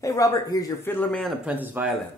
Hey Robert, here's your Fiddler Man Apprentice Violin.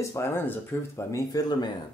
This violin is approved by me, Fiddler Man.